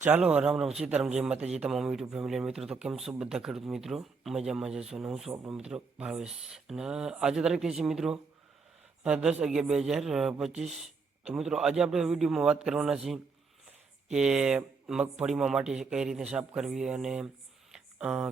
ચાલો, રામ રામ સીતારામ, જય માતાજી, તમામ યુટ્યુબ ફેમિલી મિત્રો, તો કેમ છો બધા ખેડૂત મિત્રો? મજામાં જશો અને હું છું આપણો મિત્રો ભાવેશ. અને આજે તારીખ થઈ છે મિત્રો દસ અગિયાર બે હજાર પચીસ. તો મિત્રો, આજે આપણે વિડીયોમાં વાત કરવાના છીએ કે મગફળીમાં માટી કઈ રીતે સાફ કરવી અને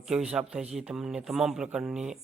કેવી સાફ થાય છે તમને તમામ પ્રકારની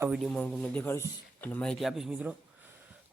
આ વિડીયોમાં હું તમને દેખાડીશ અને માહિતી આપીશ મિત્રો.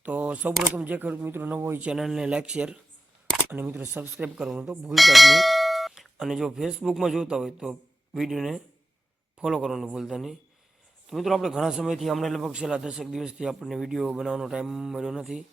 તો સૌપ્રથમ જે ખેડૂત મિત્રો નવો હોય ચેનલને લાઈક, શેર અને મિત્રો સબસ્ક્રાઈબ કરવાનું તો ભૂલતા જ નહીં. અને જો ફેસબુકમાં જોતા હોય તો વિડીયોને ફોલો કરવાનું ભૂલતા નહીં. તો મિત્રો આપણે ઘણા સમયથી અમને લગભગ છેલ્લા દસેક દિવસથી આપણને વીડિયો બનાવવાનો ટાઈમ મળ્યો નથી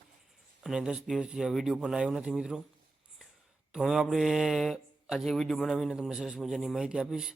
અને દસ દિવસથી આ વીડિયો પણ આવ્યો નથી મિત્રો. તો હવે આપણે આજે વીડિયો બનાવીને તમને સરસ મજાની માહિતી આપીશ.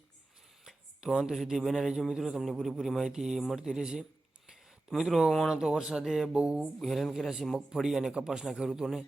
તો અંત સુધી બને રહેજો મિત્રો, તમને પૂરેપૂરી માહિતી મળતી રહેશે. તો મિત્રો હમણાં તો વરસાદે બહુ હેરાન કર્યા છે મગફળી અને કપાસના ખેડૂતોને.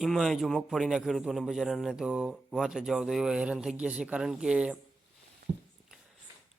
એમાં જો મગફળીના ખેડૂતોને બજારાને તો વાત જ જાઓ તો એવા હેરાન થઈ ગયા છે. કારણ કે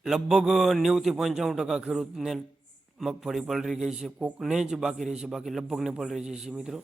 લગભગ નેવુંથી પંચાણું ટકા ખેડૂતને મગફળી પલળી ગઈ છે. કોકને જ બાકી રહી છે. બાકી લગભગને પલળી જાય છે મિત્રો.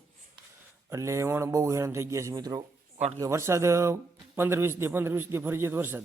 એટલે પણ બહુ હેરાન થઈ ગયા છે મિત્રો. કારણ કે વરસાદ પંદર વીસ દી, પંદર વીસ દી ફરજિયાત વરસાદ.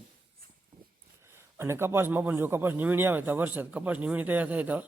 અને કપાસમાં પણ જો કપાસ નીવણી આવે તો વરસાદ, કપાસ નીવણી તૈયાર થાય તો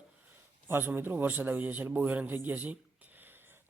પાછો મિત્રો વરસાદ આવી જાય છે. એટલે બહુ હેરાન થઈ ગયા છે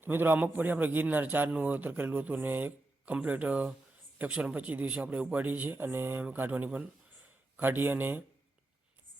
તો મિત્રો, આ મગફળી આપણે ગિરનાર ચારનું વાવેતર કરેલું હતું અને કમ્પ્લીટ એકસો ને પચીસ દિવસે આપણે ઉપાડી છે અને કાઢવાની પણ કાઢી અને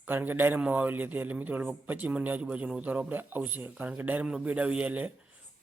કારણ કે ડાયરમમાં વાવેલી હતી એટલે મિત્રો, લગભગ પચીસ મણની આજુબાજુનો ઉતારો આપણે આવશે. કારણ કે ડાયરમનું બેડ આવી એટલે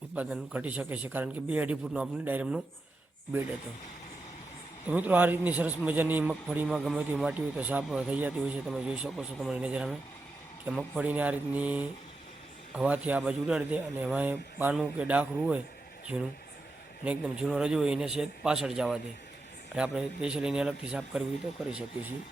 ઉત્પાદન ઘટી શકે છે. કારણ કે બે અઢી ફૂટનો આપણે ડાયરમનું બેડ હતો. તો મિત્રો, આ રીતની સરસ મજાની મગફળીમાં ગમે તેવી માટી હોય તો સાફ થઈ જતી હોય છે. તમે જોઈ શકો છો તમારી નજર અમે કે મગફળીને આ રીતની હવાથી આ બાજુ ઉડાડી દે અને એમાં પાનું કે ડાખરું હોય ઝીણું, અને એકદમ ઝીણો રજૂ હોય, એને સેજ પાછળ જવા દે. એટલે આપણે સ્પેશિયલ અલગથી સાફ કરવી હોય તો કરી શકીએ છીએ.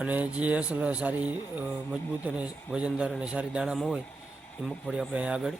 અને જે અસલ સારી મજબૂત અને વજનદાર અને સારી દાણામાં હોય, એ મગફળી આપણે અહીં આગળ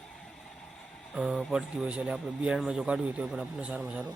પડતી હોય છે. એટલે આપણે બિયારણમાં જો કાઢવી તો પણ આપણને સારામાં સારો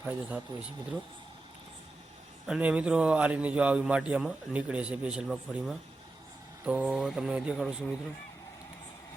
ફાયદો થતો હોય છે, મિત્રો. અને મિત્રો, આ રીતની જો આવી માટીયામાં નીકળે છે સ્પેશિયલ મગફળીમાં તો તમને દેખાડું છું મિત્રો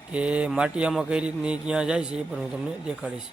કે માટીયામાં કઈ રીતની ક્યાં જાય છે એ પણ હું તમને દેખાડીશ.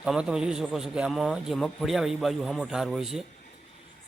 તો આમાં તમે જોઈ શકો છો કે આમાં જે મગફળી આવે એ બાજુ સામો ઠાર હોય છે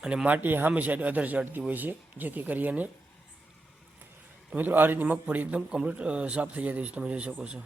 અને માટી હામી સાઈડ અધર ચડતી હોય છે, જેથી કરી અને મિત્રો આ રીતની મગફળી એકદમ કમ્પ્લીટ સાફ થઈ જતી હોય છે તમે જોઈ શકો છો.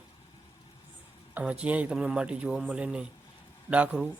આમાં ક્યાંય તમને માટી જોવા મળે નહીં. ડાખરું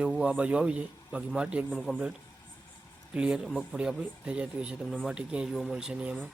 એવું આ બાજુ આવી જાય. બાકી માટી એકદમ કમ્પ્લીટ ક્લિયર મગફળી આપણી થઈ જતી હોય છે. તમને માટી ક્યાંય જોવા મળશે નહીં એમાં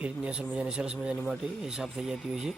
એ રીતની અસર મજાની સરસ મજાની માટે એ સાફ થઈ જતી હોય છે.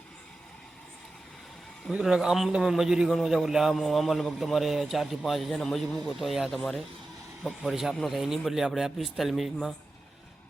મિત્રો આમ તમે મજૂરી ગણવા જાઓ એટલે આમ આમાં લગભગ તમારે ચારથી પાંચ હજારના મજૂર મૂકો તો આ તમારે મગફળી સાફ ન થાય. એની બદલે આપણે આ પિસ્તાલીસ મિનિટમાં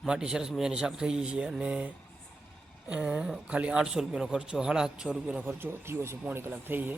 માટી સરસ મજાની સાફ થઈ જાય છે અને ખાલી આઠસો રૂપિયાનો ખર્ચો, સાડા આઠસો રૂપિયાનો ખર્ચો થયો છે, પોણી કલાક થઈ છે.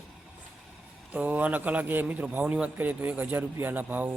તો આના કલાકે મિત્રો, ભાવની વાત કરીએ તો એક હજાર રૂપિયાના ભાવ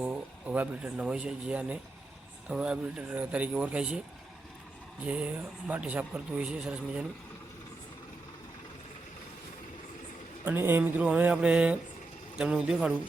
વાઇબ્રેટરના હોય છે, જે આને વાઇબ્રેટર તરીકે ઓળખાય છે. જે માટી સાફ કરતું હોય છે, સરસ મજાનું. અને એ મિત્રો, હવે આપણે તમને દેખાડું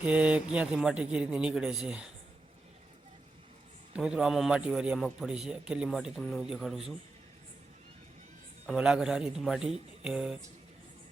કે ક્યાંથી માટી કઈ રીતની નીકળે છે. તો મિત્રો, આમાં માટીવાળી આ મગફળી છે. કેટલી માટી તમને હું દેખાડું છું. આમાં લાગઠ આ માટી, એ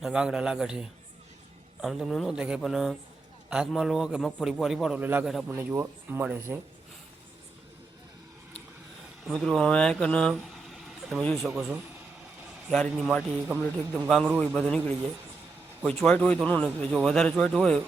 ગાંગડા લાગઠ. છે આમ તમને ન દેખાય, પણ હાથમાં લો કે મગફળી પોરી પાડો એટલે લાગઠ આપણને જોવા મળે છે. મિત્રો, હવે આ કન તમે જોઈ શકો છો કે માટી કમ્પ્લીટ એકદમ ગાંગરું હોય, બધું નીકળી જાય. કોઈ ચોઈટ હોય તો ન નીકળે. જો વધારે ચોઈટ હોય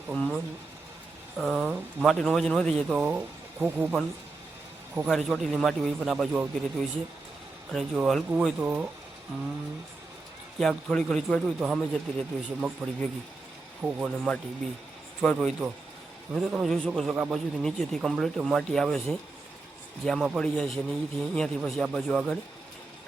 માટીનું વજન વધી જાય તો ખોખું પણ, ખોખારી ચોટીની માટી હોય પણ આ બાજુ આવતી રહેતી હોય છે. અને જો હલકું હોય તો ક્યાંક થોડી ઘણી ચોઈટ હોય તો સામે જતી રહેતી હોય છે, મગફળી ભેગી, ખોખો અને માટી, બી, ચોઈટ હોય તો. મિત્રો, તમે જોઈ શકો છો કે આ બાજુથી નીચેથી કમ્પ્લીટ માટી આવે છે. જે આમાં પડી જાય છે ને એથી અહીંયાથી પછી આ બાજુ આગળ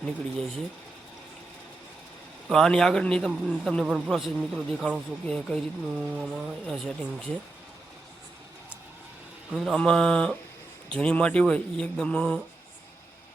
નીકળી જાય છે. તો આની આગળની તમ- તમને પણ પ્રોસેસ મિત્રો દેખાડું છું કે કઈ રીતનું આમાં સેટિંગ છે. મિત્રો, આમાં ઝીણી માટી હોય એ એકદમ,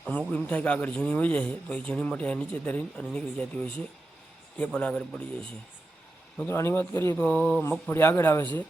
અમુક એમ થાય કે આગળ ઝીણી હોય જાય છે, તો એ ઝીણી માટી નીચે ધરીને અને નીકળી જતી હોય છે. એ પણ આગળ પડી જાય છે. મિત્રો, આની વાત કરીએ તો મગફળી આગળ આવે છે.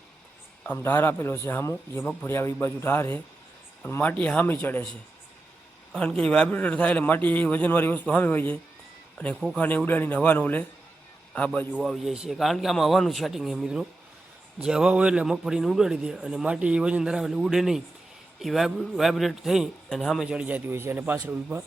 આમ ઢાર આપેલો છે આમો જે મગફળી આવે બાજુ ઢાર છે. પણ માટી હામી ચડે છે. કારણ કે એ વાઇબ્રેટર થાય એટલે માટી વજનવાળી વસ્તુ હામી હોય જાય અને ખોખાને ઉડાડીને હવાનો લે આ બાજુ આવી જાય છે. કારણ કે આમાં હવાનું સેટિંગ છે મિત્રો. જે હવા હોય એટલે મગફળીને ઉડાડી દે અને માટી વજન ધરાવે એટલે ઉડે નહીં. એ વાઇબ વાઇબ્રેટ થઈ અને સામે ચડી જતી હોય છે અને પાછળ ઉપર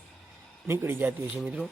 નીકળી જતી હોય છે મિત્રો.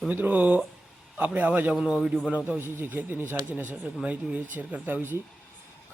તો મિત્રો, આપણે આવા જ આવનો વીડિયો બનાવતા હોઈએ છીએ. જે ખેતીની સાચી અને સચોટ માહિતી એ શેર કરતા હોઈએ છીએ.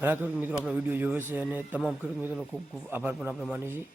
ઘણા ખેડૂત મિત્રો આપણે વીડિયો જોયો છે અને તમામ ખેડૂત મિત્રોનો ખૂબ ખૂબ આભાર પણ આપણે માનીએ છીએ.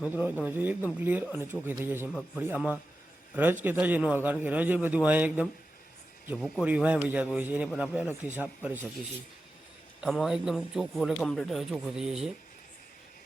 મિત્રો તમે જોઈએ એકદમ ક્લિયર અને ચોખ્ખી થઈ જાય છે મગફળી આમાં રજ કે છે ન આવે, કારણ કે રજ એ બધું અહીંયા એકદમ જે ભૂકોરી વાયા વહી જતો હોય છે, એને પણ આપણે અલગથી સાફ કરી શકીએ છીએ. આમાં એકદમ ચોખ્ખું એટલે કમ્પ્લીટ ચોખ્ખું થઈ જાય છે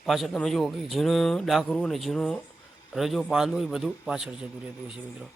પાછળ તમે જુઓ કે ઝીણો ડાખરું અને ઝીણો રજો પાંદો હોય બધું પાછળ જતું રહેતું હોય છે મિત્રો.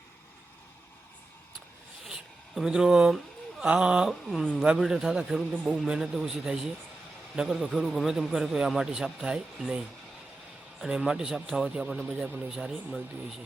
તો મિત્રો આ વાઇબ્રેટર થતાં ખેડૂતને બહુ મહેનત ઓછી થાય છે. નકર તો ખેડૂત ગમે તેમ કરે તો આ માટી સાફ થાય નહીં. અને માટી સાફ થવાથી આપણને બજાર પણ સારી મળતી હોય છે.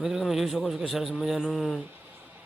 મિત્રો, તમે જોઈ શકો છો કે સરસ મજાનું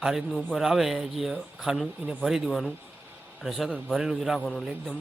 આ રીતનું ઉપર આવે જે ખાનું એને ભરી દેવાનું અને સતત ભરેલું જ રાખવાનું એટલે એકદમ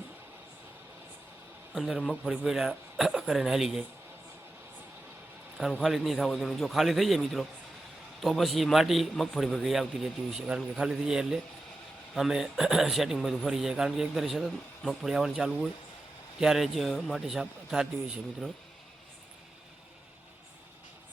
અંદર મગફળી પેડા કરીને હાલી જાય. ખાનું ખાલી જ નહીં થવું તેનું જો ખાલી થઈ જાય મિત્રો. તો પછી માટી મગફળી ભેગી આવતી રહેતી હોય છે. કારણ કે ખાલી થઈ જાય એટલે અમે સેટિંગ બધું ફરી જાય. કારણ કે એક દરે સતત મગફળી આવવાની ચાલુ હોય, ત્યારે જ માટી સાફ થતી હોય છે મિત્રો.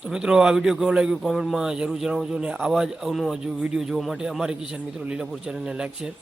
તો મિત્રો, આ વીડિયો કેવો લાગ્યો કોમેન્ટમાં જરૂર જણાવજો અને આવા જ અવનો જો વીડિયો જોવા માટે અમારી કિસાન મિત્રો લીલાપુર ચેનલને લાઈક શેર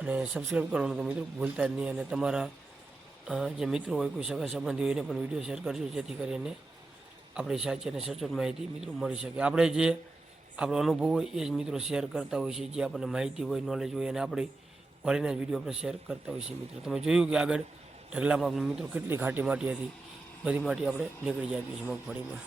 અને સબસ્ક્રાઈબ કરવાનું તો મિત્રો ભૂલતા જ નહીં. અને તમારા જે મિત્રો હોય, કોઈ સગા સંબંધી હોય, એને પણ વીડિયો શેર કરજો, જેથી કરીને આપણી સાચી અને સચોટ માહિતી મિત્રો મળી શકે. આપણે જે આપણો અનુભવ હોય એ જ મિત્રો શેર કરતા હોય છે. જે આપણને માહિતી હોય નોલેજ હોય અને આપણે વળીને જ વીડિયો આપણે શેર કરતા હોય છે મિત્રો. તમે જોયું કે આગળ ઢગલામાં આપણે મિત્રો કેટલી ખાટી માટી હતી. બધી માટી આપણે નીકળી જતી છે મગફળીમાં.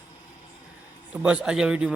તો બસ આજે વીડિયો